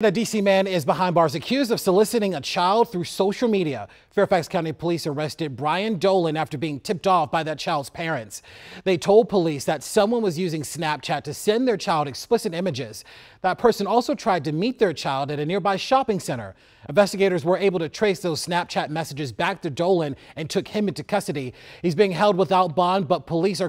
A D.C. man is behind bars accused of soliciting a child through social media. Fairfax County police arrested Brian Dolan after being tipped off by that child's parents. They told police that someone was using Snapchat to send their child explicit images. That person also tried to meet their child at a nearby shopping center. Investigators were able to trace those Snapchat messages back to Dolan and took him into custody. He's being held without bond, but police are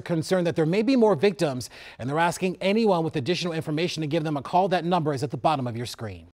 concerned that there may be more victims, and they're asking anyone with additional information to give them a call. That number is at the bottom of your screen.